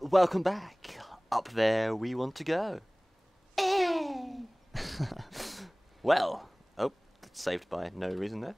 Welcome back. Up there we want to go. well, oh, that's saved by no reason there.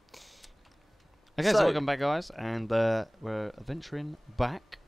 Okay, so, So- welcome back, guys, and uh, we're venturing back.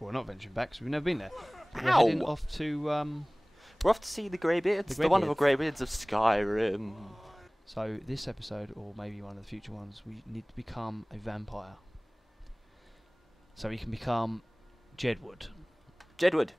Well, not venturing back, because we've never been there. We're heading off to. Um, We're off to see the Greybeards, the, The wonderful Greybeards. Greybeards of Skyrim. so this episode, or maybe one of the future ones, we need to become a vampire. So we can become Jedward, Jedward.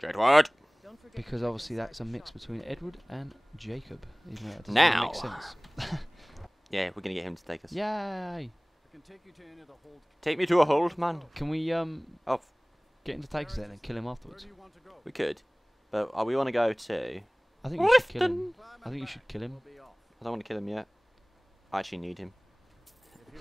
Jedward. because obviously that's a mix between Edward and Jacob. Even though that doesn't Now. really make sense. Yeah, we're gonna get him to take us. Yay! Take me to a hold, man. Can we um Oh, get him to take us then and kill him afterwards? we could, but uh, we want to go to. I think we should kill him. I think you should kill him. I don't want to kill him yet. I actually need him.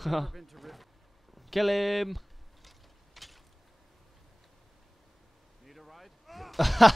Kill him!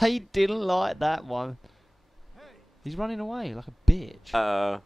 he didn't like that one. He's running away like a bitch. Uh,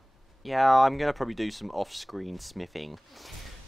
yeah, I'm gonna probably do some off-screen smithing.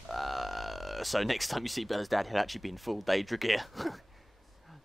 Uh, so next time you see Bella's dad, he'll actually be in full Daedra gear.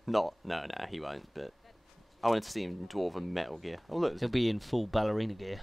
Not, no, no, he won't. But I wanted to see him in dwarven metal gear. Oh look, He'll be in full ballerina gear.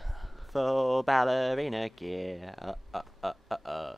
full ballerina gear. Uh, uh, uh, uh, uh.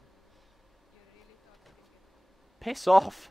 Piss off!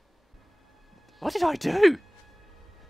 What did I do?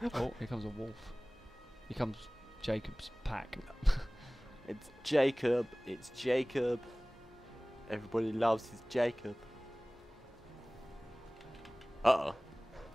Oh, here comes a wolf. Here comes Jacob's pack. It's Jacob. It's Jacob. Everybody loves his Jacob. Uh oh.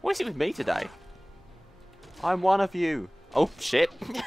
What is it with me today? I'm one of you. Oh shit. I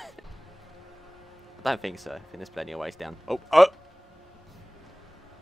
don't think so. I think there's plenty of ways down. Oh, oh,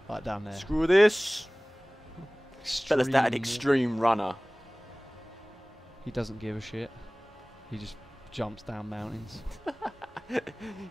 Right down there. screw this. Fella's that an Extreme- extreme runner. He doesn't give a shit. He just jumps down mountains.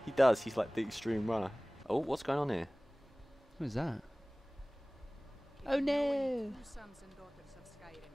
he does. He's like the extreme runner. Oh, what's going on here? Who's that? Oh no! Sons and daughters of Skyrim.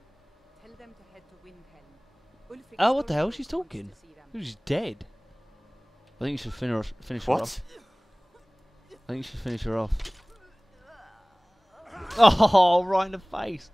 Tell them to head to Windhelm. Ulfric Oh, what the hell? She's talking. to see them. She's dead. I think you should finish finish her What? off. I think you should finish her off. Oh, right in the face.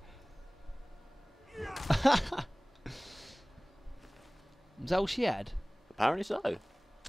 Is that all she had? Apparently so. Oh,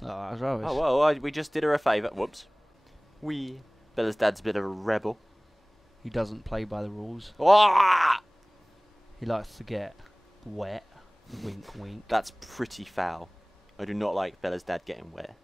that was rubbish. Oh well, I, we just did her a favour. Whoops. We. Bella's dad's a bit of a rebel. He doesn't play by the rules. Ah! He likes to get wet. Wink, wink. That's pretty foul. I do not like Bella's dad getting wet.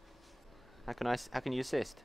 How can I? s- How can you assist?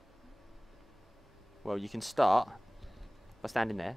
Well, you can start by standing there.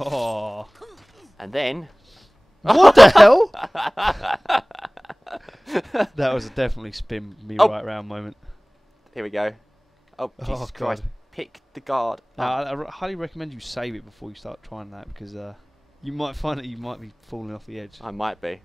Oh. And then What the hell? that was definitely spin me Oh. right round moment. here we go. Oh Oh, Jesus Christ! Pick the guard. Uh, up. I, I r- highly recommend you save it before you start trying that because uh, you might find that you might be falling off the edge. I might be.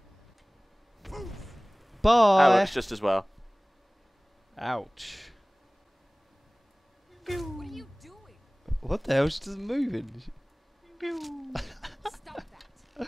Oh, Bye. it's just as well. Ouch. What are you doing? What the hell? She doesn't moving. Stop that.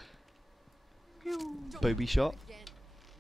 Don't Booby shot. it.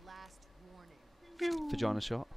Last warning. Vagina shot.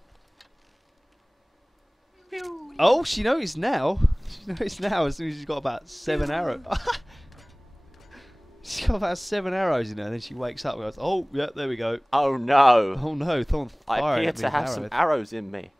Oh, she noticed now. She noticed now as soon as she's got about seven arrows. she's got about seven arrows in her, and then she wakes up and goes, "Oh, yeah, there we go." Oh no! Oh no, Thorn I appear to with have some arrows. arrows in me.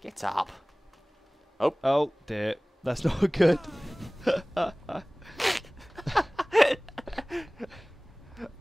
Get up. Oh. Oh dear, that's not good.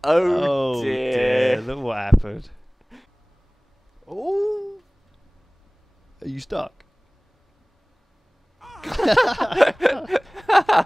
Oh, dear. Look what happened. Oh, are you stuck? oh,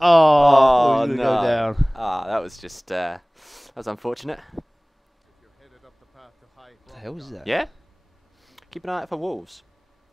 Oh, oh no. no. go down. Ah, that was just uh, that was unfortunate. What the hell is that? Yeah. Keep an eye out for wolves.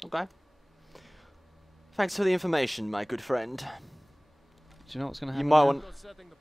Okay. Thanks for the information, my good friend. Do you know what's going to happen? You happen?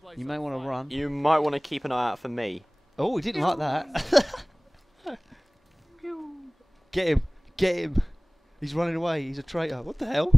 might want You may want to run. you might want to keep an eye out for me. Oh, he didn't like that. Get him! Get him! He's running away. He's a traitor. What the hell?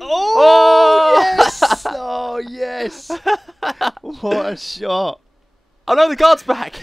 Oh, oh, yes! Oh yes! what a shot! Oh no, the guard's back.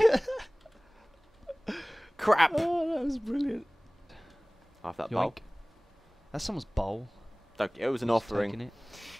Crap. Oh, that was brilliant. Half that bowl. Yoink. That's someone's bowl. Don't, it was an You're offering. taking It.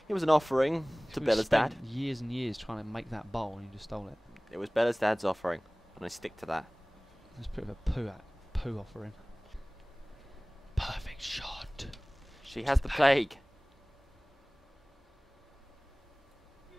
It was an offering to We Bella's dad. Years and years trying to make that bowl, and you just stole it. It was Bella's dad's offering, and I stick to that. Let's put a poo at poo offering. Perfect shot. She has the plague.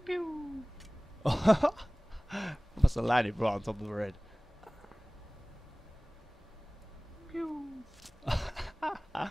Must have landed right on top of the red.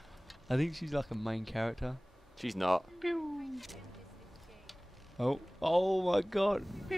I think she's like a main character. She's not. Oh, oh my god.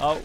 Oh.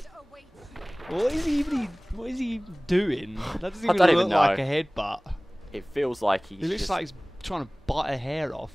What is he even? What is he even doing? That doesn't I even don't look even like know. a headbutt. It feels like he's It looks just- like he's trying to bite her hair off.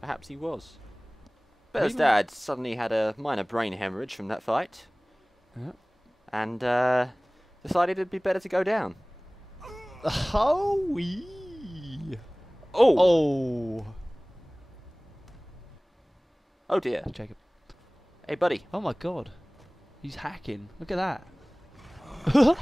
Perhaps he was. Bella's Maybe. dad suddenly had a minor brain hemorrhage from that fight, Yeah. and uh, decided it'd be better to go down. Oh, wee. Oh! Oh, Oh, dear. Jacob. Hey, buddy. Oh my god. He's hacking. Look at that.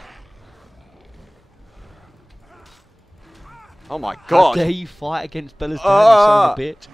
Oh my How god. dare you fight against Bella's dad, Ah! you son of a bitch?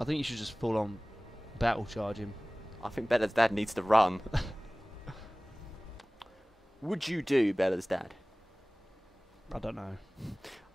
I think you should just full on battle charge him. I think Bella's dad needs to run. Would you do Bella's dad? I don't know.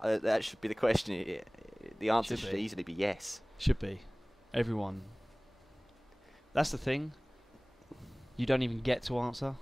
Uh, that should be the question. The answer Should should easily be yes. Should be. Everyone. That's the thing. You don't even get to answer.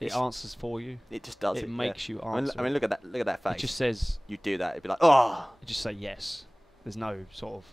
It It's- answers for you. It just does. it yeah. makes you I mean, answer. I mean, look at that. Look at that face. it just says. you do that, it'd be like, oh. It just say yes. There's no sort of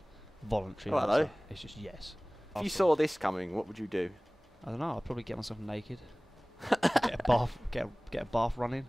voluntary Oh, hello. answer. It's just yes. If you saw this coming, what would you do? I don't know. I'd probably get myself naked. Get a bath. Get a, get a bath running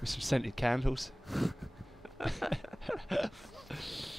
with some scented candles.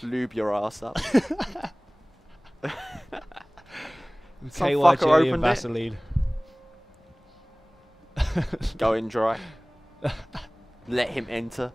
Lube your ass up. Some KY jelly and. Vaseline. Go in dry. Let him enter.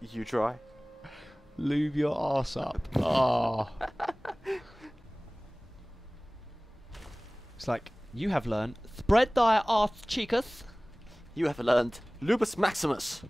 You dry. Lube your ass up. Oh. it's like you have learned. Spread thy ass, cheekers. You have learned Lubus Maximus.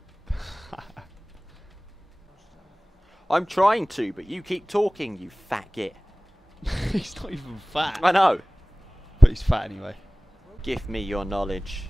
I'm trying to, but you keep talking, you fat git. he's not even fat. I know. But he's fat anyway. Give me your knowledge.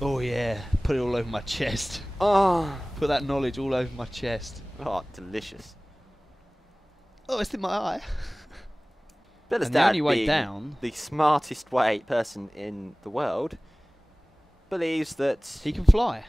Oh yeah. Put it all over my chest. Oh, Put that knowledge all over my chest. oh delicious. Oh, it's in my eye. Bella's and the only way down, the smartest way person in the world, believes that he can fly.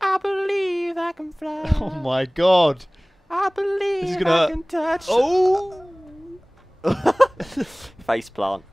I believe I can fly. Oh my god. I believe gonna I can touch. Oh. Face plant.